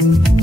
Bye.